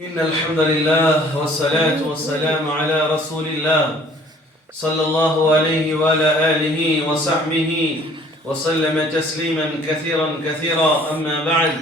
إن الحمد لله والصلاة والسلام على رسول الله صلى الله عليه وعلى آله وصحبه وسلم تسليما كثيرا كثيرا. أما بعد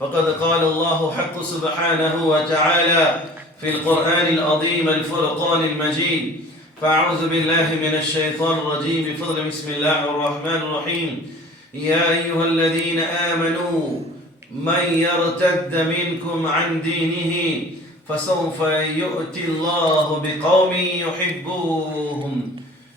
فقد قال الله حق سبحانه وتعالى في القرآن العظيم الفرقان المجيد فأعوذ بالله من الشيطان الرجيم. بفضل بسم الله الرحمن الرحيم. يا أيها الذين آمنوا من يرتد منكم عن دينه فسوف يؤتي الله بقوم يحبوهم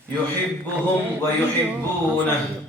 يحبهم ويحبونه.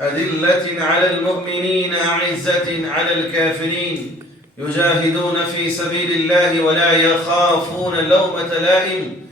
أذلة على المؤمنين أعزة على الكافرين. يجاهدون في سبيل الله ولا يخافون لومة لائم.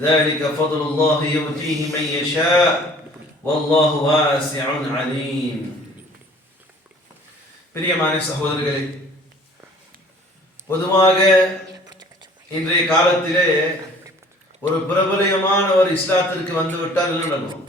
ذلك فضل الله يؤتيه من يشاء. والله واسع عليم. பிரியமான சகோதரர்களே பொதுவாக இன்றைய காலத்திலே ஒரு பிரபலயமான ஒரு இஸ்லாத்திற்கு வந்துவிட்டால் என்ன நடக்கும்?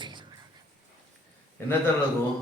என்னத்தான் நடக்கும்?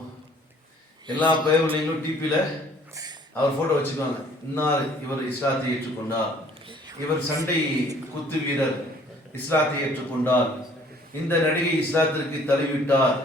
எல்லா பயவுலையும் டிபியில் அவர் ஃபோட்டோ வச்சுக்குவாங்க இன்னார் இவர் இஸ்லாத்தை ஏற்றுக்கொண்டார். இவர் சண்டை குத்து வீரர் இஸ்லாத்தை ஏற்றுக்கொண்டார். இந்த நடிகை இஸ்லாத்திற்கு தழுவிட்டார்.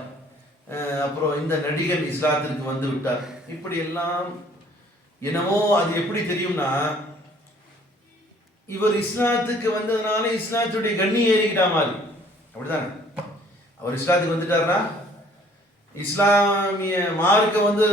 அப்புறம் இந்த நடிகர் இஸ்லாத்திற்கு வந்து விட்டார். இப்படி எல்லாம் என்னவோ அது எப்படி தெரியும்னா இவர் இஸ்லாத்துக்கு வந்ததுனால இஸ்லாத்துடைய கண்ணி ஏறிக்கிட்டா மாதிரி. அப்படிதானே? அவர் இஸ்லாத்துக்கு வந்துட்டாருன்னா இஸ்லாமிய மார்க்க வந்து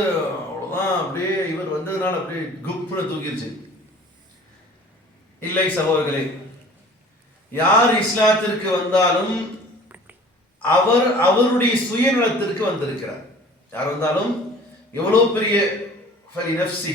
அவ்வளோதான் அப்படியே இவர் வந்ததுனால அப்படியே குப்புன்னு தூக்கிடுச்சு இல்லை சகோதரர்களே யார் இஸ்லாத்திற்கு வந்தாலும் அவர் அவருடைய சுயநலத்திற்கு வந்திருக்கிறார். யார் வந்தாலும் எவ்வளவு பெரிய ஃபலி நஃப்சி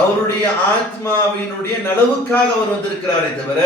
அவருடைய ஆத்மாவினுடைய நலவுக்காக அவர் வந்திருக்கிறாரே தவிர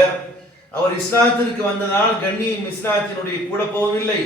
அவர் இஸ்லாத்திற்கு வந்தனால் கண்ணியம் இஸ்லாத்தினுடைய கூட போகவில்லை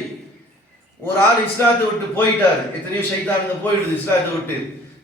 ஒரு ஆள் இஸ்லாத்தை விட்டு போயிட்டார். எத்தனையோ சைத்தானுங்க போயிடுது இஸ்லாத்தை விட்டு.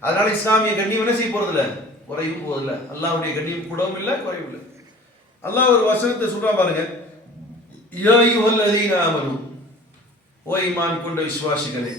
அதனால இஸ்லாமிய கண்ணியம் என்ன செய்ய போறதில்ல? குறையும் போதில்லை அல்லாவுடைய கண்ணியம் கூடவும் இல்லை குறையும் இல்லை. அல்லாஹ் ஒரு வசனத்தை சொல்றா பாருங்க. யா அய்யுஹல்லதீன ஆமனு ஓ ஈமான் கொண்ட விசுவாசிகளே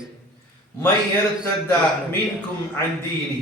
மை எர்த்தத்த மீன்கும் அந்தீனி.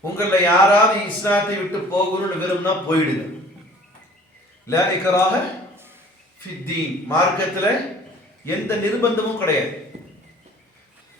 உங்களில் யாராவது இஸ்லாத்தை விட்டு போகணும்னு விரும்பினா போயிடுங்க. லா ஃபித்தீன். மார்க்கத்தில் எந்த நிர்பந்தமும் கிடையாது.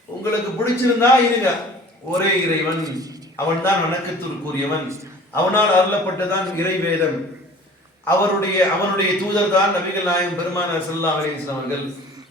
உங்களுக்கு பிடிச்சிருந்தா இருங்க. ஒரே இறைவன் அவன்தான் வணக்கத்திற்குரியவன். அவனால் அருளப்பட்டதான் இறைவேதம். அவருடைய அவனுடைய தூதர் தான் நபிகள் நாயகம் பெருமான செல்லா அவர்கள்.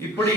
இப்படி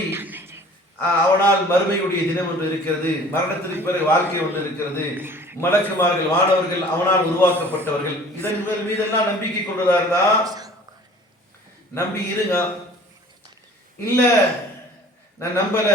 அவனால் மறுமையுடைய தினம் ஒன்று இருக்கிறது மரணத்திற்கு பிறகு வாழ்க்கை ஒன்று இருக்கிறது மலக்குமார்கள் வானவர்கள் அவனால் உருவாக்கப்பட்டவர்கள் இதன் மேல் மீதெல்லாம் நம்பிக்கை கொண்டதா இருந்தா நம்பி இருங்க. இல்ல நான் நம்பல.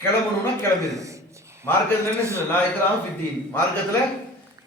கிளம்பணும்னா கிளம்பிடு மார்க்கத்துல என்ன சொல்ல நான் இருக்கிறான் பித்தீன் மார்க்கத்துல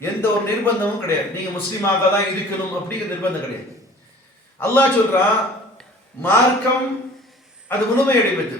எந்த ஒரு நிர்பந்தமும் கிடையாது. நீங்க முஸ்லீமாக தான் இருக்கணும் அப்படிங்கிற நிர்பந்தம் கிடையாது. அல்லாஹ் சொல்றான் மார்க்கம் அது முழுமையடை பெற்று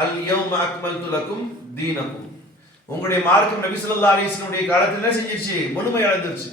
அல் யௌம அக்மல் துலக்கும் தீனக்கும். உங்களுடைய மார்க்கம் நபிசுல்லா அலிஸ்னுடைய காலத்தில் என்ன செஞ்சிருச்சு? முழுமை அடைஞ்சிருச்சு.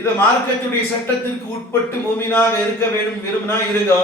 இதை மார்க்கத்துடைய சட்டத்திற்கு உட்பட்டு மூமினாக இருக்க வேண்டும் விரும்பினா இருங்க.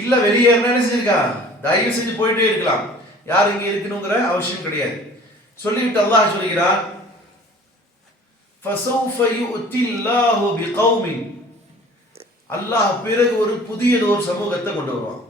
இல்ல வெளியே என்ன செஞ்சிருக்கா? தயவு செஞ்சு போயிட்டே இருக்கலாம். யார் இங்கே இருக்கணுங்கிற அவசியம் கிடையாது. சொல்லிவிட்டு அல்லாஹ் சொல்கிறான் அல்லாஹ் பிறகு ஒரு புதியது ஒரு சமூகத்தை கொண்டு வருவான்.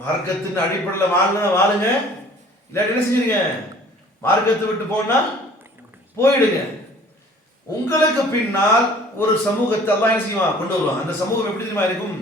மார்க்கத்தின் அடிப்படையில் வாழுனா வாழுங்க. இல்லாட்டி என்ன செஞ்சிருங்க? மார்க்கத்தை விட்டு போனா போயிடுங்க. உங்களுக்கு பின்னால் ஒரு சமூகத்தை எல்லாம் என்ன செய்வான்? கொண்டு வருவான். அந்த சமூகம் எப்படி தெரியுமா இருக்கும்?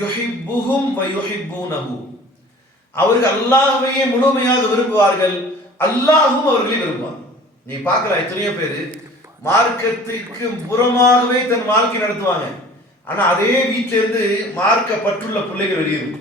யுஹிப்புஹும் வயுஹிப்புனஹு அவர்கள் அல்லாஹ்வையே முழுமையாக விரும்புவார்கள். அல்லாஹும் அவர்களை விரும்புவான். நீ பார்க்கலாம் எத்தனையோ பேர் மார்க்கத்திற்கு புறமாகவே தன் வாழ்க்கை நடத்துவாங்க. ஆனால் அதே வீட்டிலேருந்து மார்க்க பற்றுள்ள பிள்ளைகள் வெளியேறும்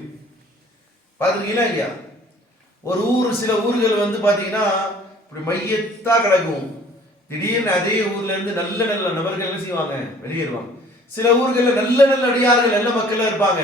பார்த்துருக்கீங்களா ஐயா ஒரு ஊர் சில ஊர்கள் வந்து பார்த்தீங்கன்னா இப்படி மையத்தாக கிடக்கும். திடீர்னு அதே ஊர்லேருந்து நல்ல நல்ல நபர்கள் என்ன செய்வாங்க? வெளியேறுவாங்க சில ஊர்களில் நல்ல நல்ல அடியார்கள் நல்ல மக்களாக இருப்பாங்க.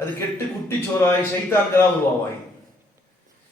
அது கெட்டு குட்டி சோறாய் சைத்தான்களாக உருவாவாய்.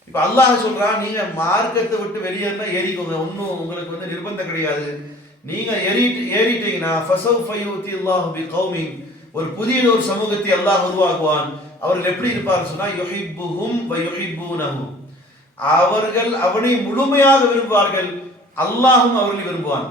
இப்போ அல்லாஹ் சொல்கிறான் நீங்கள் மார்க்கத்தை விட்டு வெளியேறினா ஏறிக்கோங்க. ஒன்றும் உங்களுக்கு வந்து நிர்பந்தம் கிடையாது. நீங்க ஏறிட்டு ஏறிட்டீங்கன்னா ஃபசௌஃப யூத்தி அல்லாஹ் பி கௌமின் ஒரு புதிய ஒரு சமூகத்தை அல்லாஹ் உருவாக்குவான். அவர்கள் எப்படி இருப்பார் சொன்னா யுஹிப்புஹும் வ யுஹிப்பூனஹு. அவர்கள் அவனை முழுமையாக விரும்புவார்கள். அல்லாஹும் அவர்களை விரும்புவான்.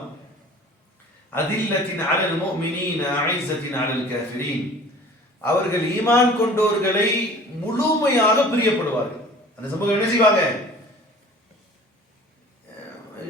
அதில்லத்தின் அலல் முஃமினீன அஇஸத்தின் அலல் காஃபிரீன். அவர்கள் ஈமான் கொண்டோர்களை முழுமையாக பிரியப்படுவார்கள். அந்த சமூகம் என்ன செய்வாங்க?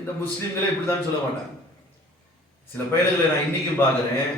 இந்த முஸ்லிம்களை இப்படிதான் சொல்ல மாட்டாங்க. சில பயிர்களை நான் இன்றைக்கும் பார்க்குறேன்.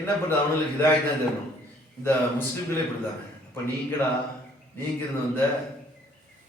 என்ன பண்ணுறது அவனுங்களுக்கு இதாகி தான் தரணும் இந்த முஸ்லீம்களே இப்படிதாங்க அப்போ நீங்களா நீங்கள் இருந்து வந்த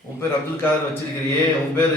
உன் பேர் அப்துல் காதர் வச்சிருக்கிறியே உன் பேர்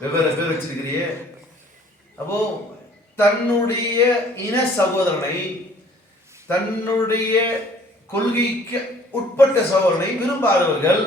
வெவ்வேறு பேர் வச்சிருக்கிறியே. அப்போ தன்னுடைய இன சகோதரனை தன்னுடைய கொள்கைக்கு உட்பட்ட சகோதரனை விரும்பாதவர்கள்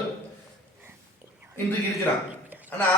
இன்றைக்கு இருக்கிறான். ஆனா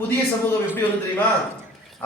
புதிய சமூகம் எப்படி வரும் தெரியுமா?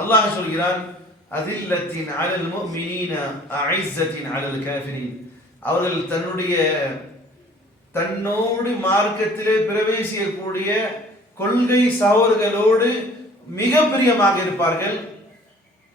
அல்லாஹ் சொல்கிறான் அதில்லத்தின் அலல் முஃமினீன அஇஸத்தின் அலல் காஃபிரின். அவர்கள் தன்னுடைய தன்னோடு மார்க்கத்திலே பிரவேசிக்கக்கூடிய கொள்கை சவர்களோடு மிக பிரியமாக இருப்பார்கள்.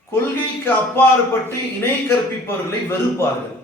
கொள்கைக்கு அப்பாற்பட்டு இணை கற்பிப்பவர்களை வெறுப்பார்கள்.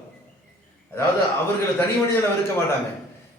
அதாவது அவர்களை தனி மனிதனை வெறுக்க மாட்டாங்க.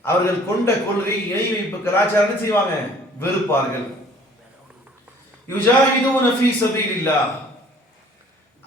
அவர்கள் கொண்ட கொள்கை இணை வைப்பு கலாச்சாரம் செய்வாங்க? வெறுப்பார்கள். யுஜாஹிதூன சபீல் இல்லா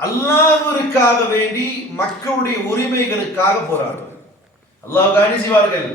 அல்லாஹ்விற்காக வேண்டி மக்களுடைய உரிமைகளுக்காக போராடுவது அல்லாஹ் என்ன செய்வார்கள்.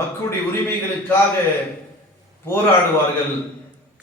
மக்களுடைய உரிமைகளுக்காக போராடுவார்கள்.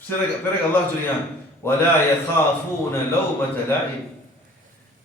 பிறகு பிறகு அல்லாஹ் சொல்லியான் வலா யகாஃபூன லௌமத லாயிம்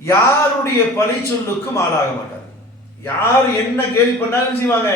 யாருடைய பழி சொல்லுக்கும் ஆளாக மாட்டார் யார் என்ன கேலி பண்ணாலும் செய்வாங்க.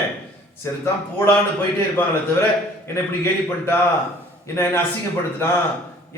சரி தான் போடான்னு போயிட்டே இருப்பாங்களே தவிர என்ன இப்படி கேலி பண்ணிட்டா என்ன என்ன அசிங்கப்படுத்தினா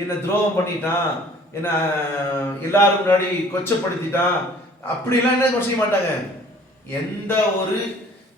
என்ன துரோகம் பண்ணிட்டான் என்ன எல்லாரும் முன்னாடி கொச்சப்படுத்திட்டான் அப்படிலாம் என்ன செய்ய மாட்டாங்க எந்த ஒரு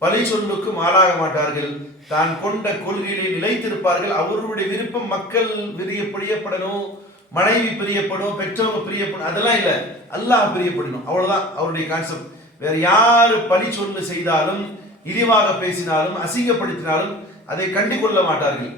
பழி சொல்லுக்கும் ஆளாக மாட்டார்கள் தான் கொண்ட கொள்கையிலே நிலைத்திருப்பார்கள் அவர்களுடைய விருப்பம் மக்கள் விரிய பிரியப்படணும் மனைவி பிரியப்படும் பெற்றவங்க பிரியப்படும் அதெல்லாம் இல்லை அல்லாஹ் பிரியப்படணும் அவ்வளவுதான் அவருடைய கான்செப்ட் வேற யார் பழி சொல்லு செய்தாலும் இழிவாக பேசினாலும் அசிங்கப்படுத்தினாலும் அதை கண்டு கொள்ள மாட்டார்கள்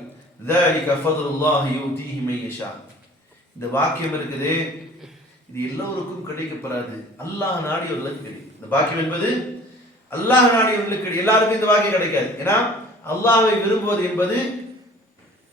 ذَلِكَ فَضْلُ اللَّهِ يُؤْتِيهِ مَن يَشَاءُ இந்த வாக்கியம் இருக்குது. இது எல்லோருக்கும் கிடைக்கப்படாது அல்லாஹ் நாடியவர்களுக்கு கிடைக்கும் இந்த பாக்கியம் என்பது அல்லாஹ் நாடியவர்களுக்கு கிடைக்கும் எல்லாருக்கும் இந்த வாக்கியம் கிடைக்காது. ஏன்னா அல்லாஹை விரும்புவது என்பது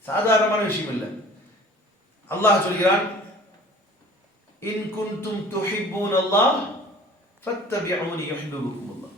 சாதாரணமான விஷயம் இல்லை. அல்லாஹ் சொல்கிறான் இன் குந்தும் துஹிப்பூன் அல்லாஹ் ஃபத்தபிஊனி யுஹிப்புக்கும் அல்லாஹ்.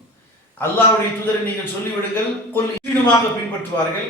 அல்லாஹ்வுடைய தூதரை நீங்கள் சொல்லிவிடுங்கள். கொல் ஈடுமாக பின்பற்றுவார்கள்.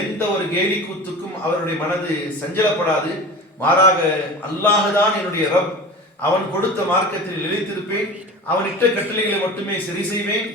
எந்த ஒரு கேலி கூத்துக்கும் அவருடைய மனது சஞ்சலப்படாது. மாறாக அல்லாஹுதான் என்னுடைய ரப். அவன் கொடுத்த மார்க்கத்தில் நிலைத்திருப்பேன். அவன் இட்ட கட்டளைகளை மட்டுமே சரி செய்வேன்.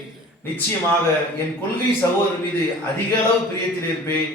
நிச்சயமாக என் கொள்கை சகோதரர் மீது அதிக அளவு பிரியத்தில் இருப்பேன்.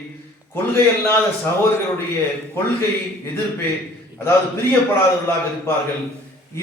கொள்கை அல்லாத சகோதரர்களுடைய கொள்கையை எதிர்ப்பேன். அதாவது பிரியப்படாதவர்களாக இருப்பார்கள்.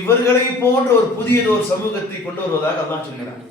இவர்களை போன்ற ஒரு புதியது ஒரு சமூகத்தை கொண்டு வருவதாக அதான் சொல்கிறான்.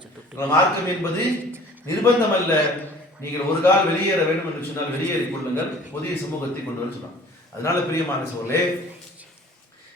மார்க்கம் என்பது நிர்பந்தம் அல்ல. நீங்கள் ஒரு கால் வெளியேற வேண்டும் என்று சொன்னால் வெளியேறிக் கொள்ளுங்கள். புதிய சமூகத்தை கொண்டு வர சொன்னாங்க அதனால பிரியமான சோழே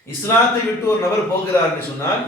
இஸ்லாத்தை விட்டு ஒரு நபர் போகிறார்னு சொன்னால்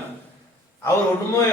அவர் ஒண்ணுமே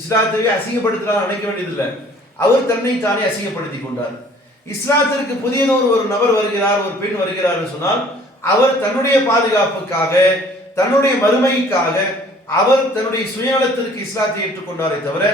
இஸ்லாத்தையே அசிங்கப்படுத்துகிறார் நினைக்க வேண்டியதில்லை. அவர் தன்னை தானே அசிங்கப்படுத்தி கொண்டார். இஸ்லாத்திற்கு புதியதொரு ஒரு நபர் வருகிறார் ஒரு பெண் வருகிறார் சொன்னால் அவர் தன்னுடைய பாதுகாப்புக்காக தன்னுடைய வறுமைக்காக அவர் தன்னுடைய சுயநலத்திற்கு இஸ்லாத்தை ஏற்றுக்கொண்டாரே தவிர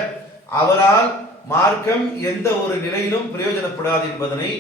அவரால் மார்க்கம் எந்த ஒரு நிலையிலும் பிரயோஜனப்படாது என்பதனை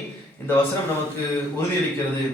இந்த வசனம் நமக்கு உறுதியளிக்கிறது.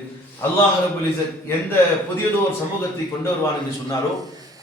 அல்லாஹ் ரபுல் இஸ்ஸத் எந்த புதியதோர் சமூகத்தை கொண்டு வருவான் என்று சொன்னாரோ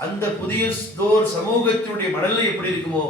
அந்த புதியதோர் சமூகத்தினுடைய மனநிலை எப்படி இருக்குமோ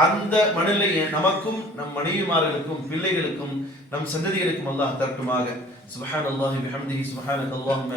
அந்த மனநிலை நமக்கும் நம் மனைவிமார்களுக்கும் பிள்ளைகளுக்கும் நம் சந்ததிகளுக்கும் அல்லாஹ் தரட்டுமாக சுபஹான் அல்லாஹி பிஹம்திஹி சுபஹானக அல்லாஹும்ம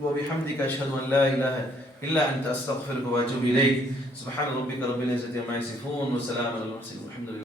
وبحمدك أشهد أن لا إله إلا أنت أستغفرك وأتوب إليك سبحان ربك رب العزة عما يصفون وسلام على المرسلين والحمد لله